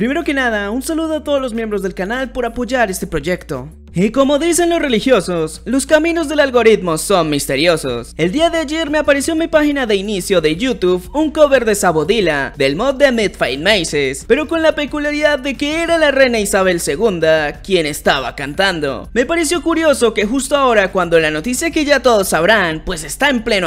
Primero que nada, un saludo a todos los miembros del canal por apoyar este proyecto. Y como dicen los religiosos, los caminos del algoritmo son misteriosos. El día de ayer me apareció en mi página de inicio de YouTube un cover de Sabodila, del mod de Midfight Maces, pero con la peculiaridad de que era la reina Isabel II quien estaba cantando. Me pareció curioso que justo ahora cuando la noticia que ya todos sabrán, pues está en pleno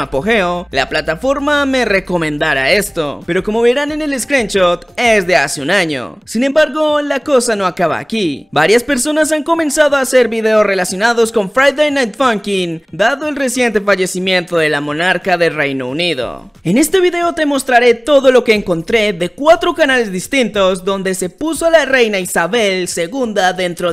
apogeo, la plataforma me recomendara esto. Pero como verán en el screenshot, es de hace un año. Sin embargo, la cosa no acaba aquí. Varias personas han comenzado a videos relacionados con Friday Night Funkin', dado el reciente fallecimiento de la monarca de Reino Unido. En este video te mostraré todo lo que encontré de cuatro canales distintos donde se puso la reina Isabel II dentro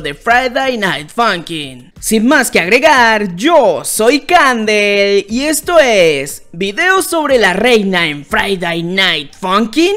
de Friday Night Funkin'. Sin más que agregar, yo soy Candle y esto es videos sobre la reina en Friday Night Funkin'.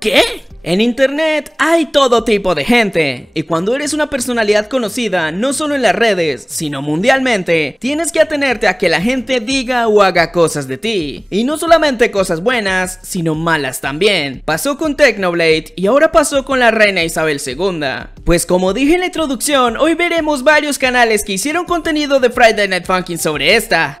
¿Qué? En internet hay todo tipo de gente, y cuando eres una personalidad conocida, no solo en las redes, sino mundialmente, tienes que atenerte a que la gente diga o haga cosas de ti. Y no solamente cosas buenas, sino malas también. Pasó con Technoblade y ahora pasó con la reina Isabel II. Pues como dije en la introducción, hoy veremos varios canales que hicieron contenido de Friday Night Funkin' sobre esta.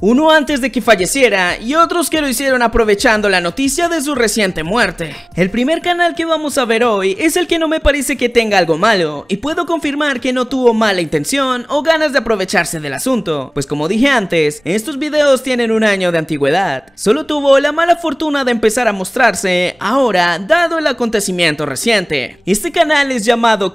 Uno antes de que falleciera y otros que lo hicieron aprovechando la noticia de su reciente muerte. El primer canal que vamos a ver hoy es el que no me parece que tenga algo malo, y puedo confirmar que no tuvo mala intención o ganas de aprovecharse del asunto, pues como dije antes, estos videos tienen un año de antigüedad, solo tuvo la mala fortuna de empezar a mostrarse ahora dado el acontecimiento reciente. Este canal es llamado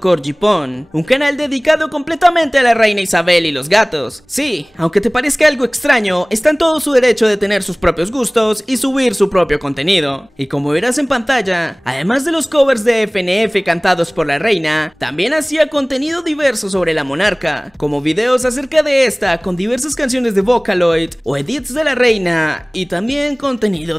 Corgipon, un canal dedicado completamente a la reina Isabel y los gatos. Sí, aunque te parezca algo extraño, está en todo su derecho de tener sus propios gustos y subir su propio contenido. Y como verás en pantalla, además de los covers de FNF cantados por la reina, también hacía contenido diverso sobre la monarca, como videos acerca de esta con diversas canciones de Vocaloid o edits de la reina y también contenido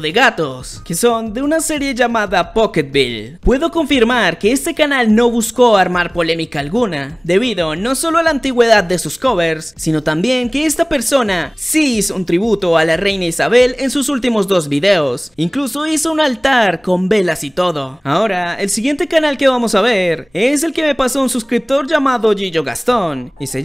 de gatos, que son de una serie llamada Pocketville. Puedo confirmar que este canal no buscó armar polémica alguna, debido no solo a la antigüedad de sus covers, sino también que esta persona sí hizo un tributo a la reina Isabel en sus últimos dos videos, incluso hizo un altar con velas y todo. Ahora, el siguiente canal que vamos a ver es el que me pasó un suscriptor llamado Gillo Gastón y se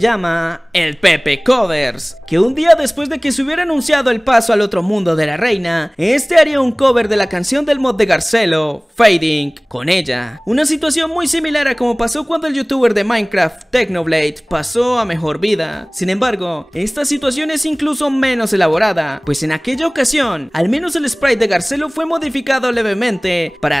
llama El Pepe Covers, que un día después de que se hubiera anunciado el paso al otro mundo de la reina, este haría un cover de la canción del mod de Garcelo, Fading, con ella. Una situación muy similar a como pasó cuando el youtuber de Minecraft, Technoblade, pasó a mejor vida. Sin embargo, esta situación es incluso menos elaborada, pues en aquella ocasión, al menos el sprite de Garcelo fue modificado levemente para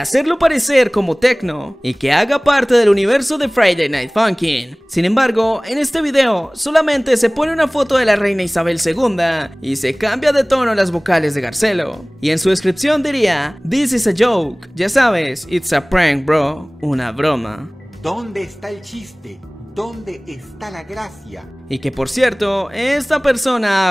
hacerlo parecer como Tecno y que haga parte del universo de Friday Night Funkin'. Sin embargo, en este video solamente se pone una foto de la reina Isabel II y se cambia de tono las vocales de Garcelo. Y en su descripción diría, This is a joke, ya sabes, it's a prank bro, una broma. ¿Dónde está el chiste? ¿Dónde está la gracia? Y que por cierto, esta persona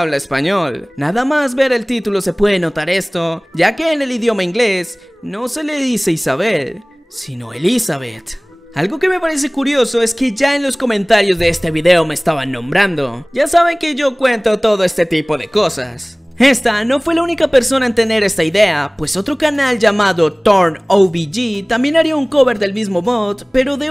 habla español. Nada más ver el título se puede notar esto, ya que en el idioma inglés no se le dice Isabel, sino Elizabeth. Algo que me parece curioso es que ya en los comentarios de este video me estaban nombrando. Ya saben que yo cuento todo este tipo de cosas. Esta no fue la única persona en tener esta idea, pues otro canal llamado Torn OVG también haría un cover del mismo mod, pero de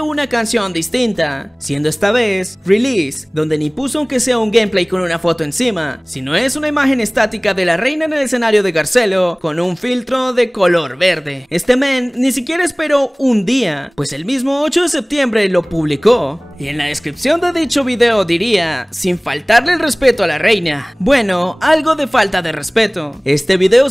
una canción distinta, siendo esta vez Release, donde ni puso aunque sea un gameplay con una foto encima, sino es una imagen estática de la reina en el escenario de Garcelo con un filtro de color verde. Este men ni siquiera esperó un día, pues el mismo 8 de septiembre lo publicó. Y en la descripción de dicho video diría, sin faltarle el respeto a la reina. Bueno, algo de falta de respeto. Este video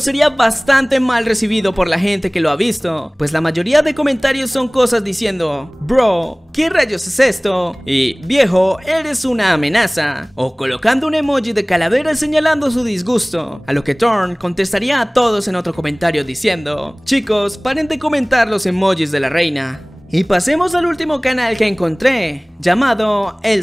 sería bastante mal recibido por la gente que lo ha visto, pues la mayoría de comentarios son cosas diciendo, bro, ¿qué rayos es esto? Y viejo, eres una amenaza. O colocando un emoji de calavera señalando su disgusto. A lo que Thorn contestaría a todos en otro comentario diciendo, chicos, paren de comentar los emojis de la reina. Y pasemos al último canal que encontré, llamado El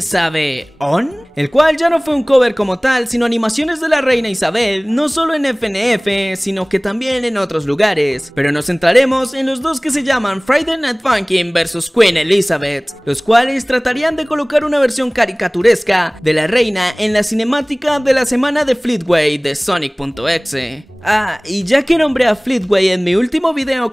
Sabe On, el cual ya no fue un cover como tal, sino animaciones de la reina Isabel, no solo en FNF, sino que también en otros lugares. Pero nos centraremos en los dos que se llaman Friday Night Funkin' vs Queen Elizabeth, los cuales tratarían de colocar una versión caricaturesca de la reina en la cinemática de la semana de Fleetway de Sonic.exe. Ah, y ya que nombré a Fleetway en mi último video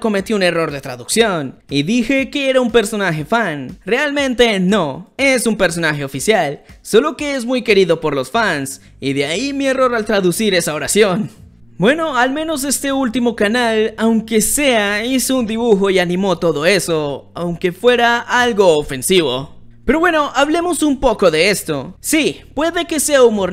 cometí un error de traducción y dije que era un personaje fan. Realmente no, es un personaje oficial, solo que es muy querido por los fans y de ahí mi error al traducir esa oración. Bueno, al menos este último canal, aunque sea, hizo un dibujo y animó todo eso, aunque fuera algo ofensivo. Pero bueno, hablemos un poco de esto. Sí, puede que sea humor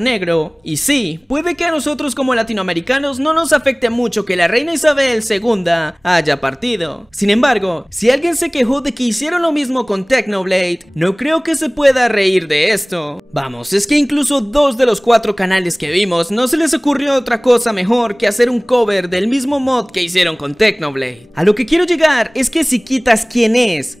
negro, y sí, puede que a nosotros como latinoamericanos no nos afecte mucho que la reina Isabel II haya partido. Sin embargo, si alguien se quejó de que hicieron lo mismo con Technoblade, no creo que se pueda reír de esto. Vamos, es que incluso dos de los cuatro canales que vimos no se les ocurrió otra cosa mejor que hacer un cover del mismo mod que hicieron con Technoblade. A lo que quiero llegar es que si quitas quién es,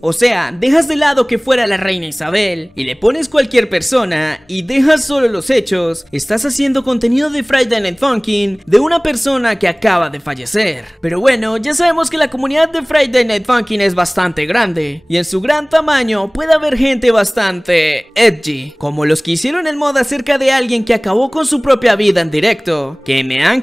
o sea, dejas de lado que fuera la reina Isabel y le pones cualquier persona y dejas solo los hechos, estás haciendo contenido de Friday Night Funkin' de una persona que acaba de fallecer. Pero bueno, ya sabemos que la comunidad de Friday Night Funkin' es bastante grande y en su gran tamaño puede haber gente bastante edgy, como los que hicieron el mod acerca de alguien que acabó con su propia vida en directo, que me han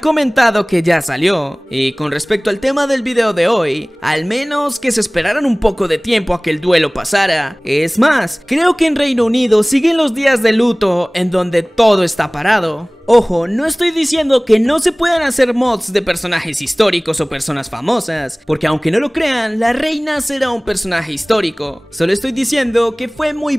comentado que ya salió. Y con respecto al tema del video de hoy, al menos que se esperaran un poco de tiempo a que el duelo pasara. Es más, Creo que en Reino Unido siguen los días de luto en donde todo está parado. Ojo, no estoy diciendo que no se puedan hacer mods de personajes históricos o personas famosas, porque aunque no lo crean, la reina será un personaje histórico. Solo estoy diciendo que fue muy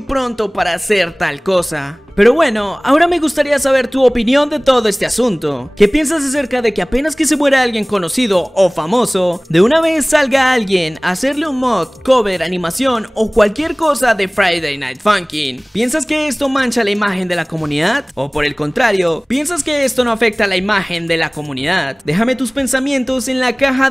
pronto para hacer tal cosa. Pero bueno, ahora me gustaría saber tu opinión de todo este asunto. ¿Qué piensas acerca de que apenas que se muera alguien conocido o famoso, de una vez salga alguien a hacerle un mod, cover, animación o cualquier cosa de Friday Night Funkin'? ¿Piensas que esto mancha la imagen de la comunidad? ¿O por el contrario, piensas que esto no afecta la imagen de la comunidad? Déjame tus pensamientos en la caja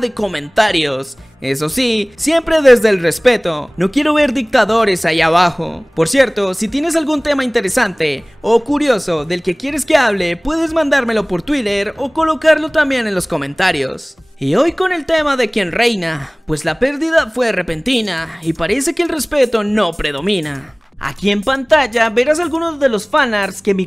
de comentarios. Eso sí, siempre desde el respeto. No quiero ver dictadores ahí abajo. Por cierto, si tienes algún tema interesante o curioso del que quieres que hable, puedes mandármelo por Twitter o colocarlo también en los comentarios. Y hoy con el tema de quien reina, pues la pérdida fue repentina y parece que el respeto no predomina. Aquí en pantalla verás algunos de los fanarts que mi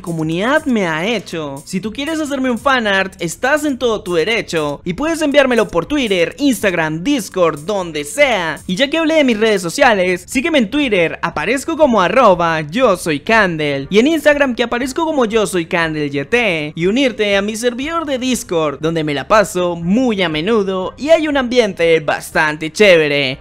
comunidad me ha hecho. Si tú quieres hacerme un fanart, estás en todo tu derecho y puedes enviármelo por Twitter, Instagram, Discord, donde sea. Y ya que hablé de mis redes sociales, sígueme en Twitter, aparezco como arroba yo soy y en Instagram que aparezco como yo soy CandleYT y unirte a mi servidor de Discord donde me la paso muy a menudo y hay un ambiente bastante chévere.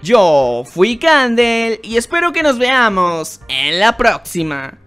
Yo fui Candle y espero que nos veamos en la próxima.